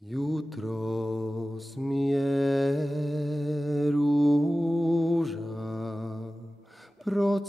Jutro smije ruža procvjetala.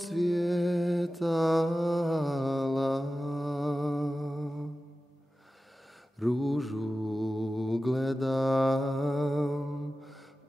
Ružu gledam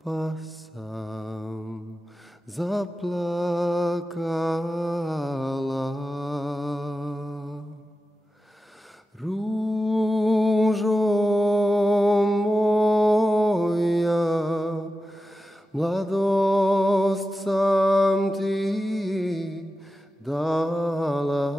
pa sam zaplakala Mladost sam ti dala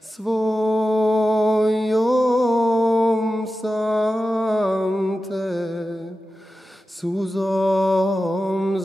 svojom sam te suzom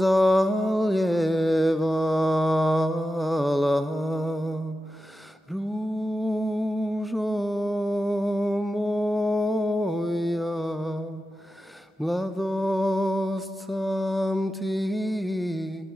ti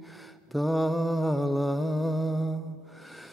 dala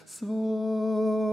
svojom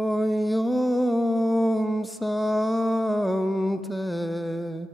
sam te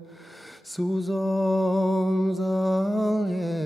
suzom zaljevala.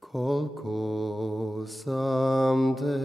Koliko sam te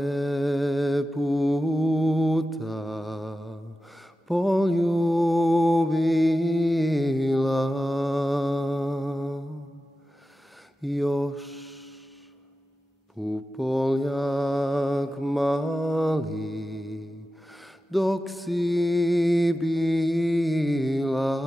dok si bila.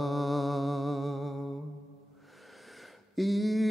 Ispijala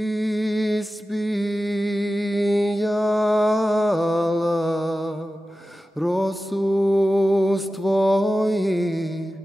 rosu s tvojih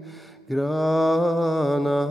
grana.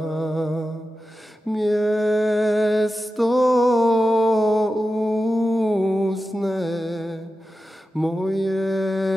Mjesto usne mojega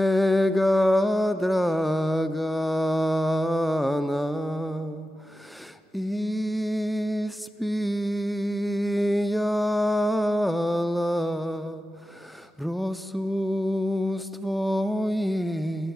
rosu s tvojih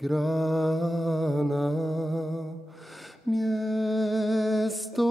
grana mjesto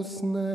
usne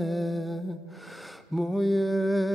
mojega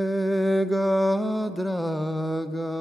dragana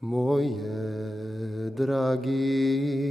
moje dragi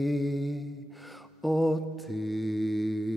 otišao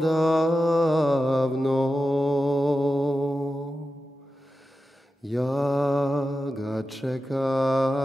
davno. Ja ga čekam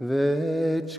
već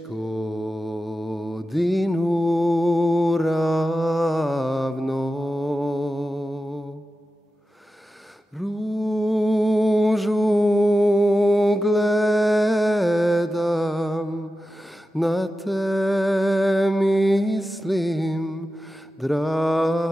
na te mislim dragi.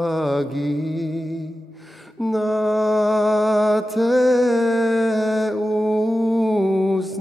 Na te usne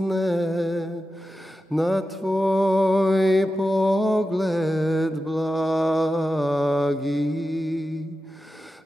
na tvoj pogled blagi.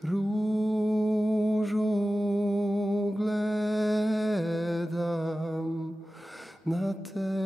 Ružu na te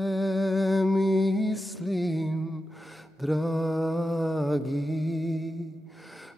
dragi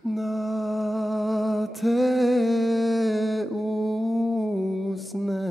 na te usne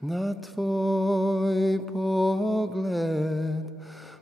na tvoj pogled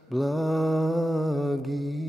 blagi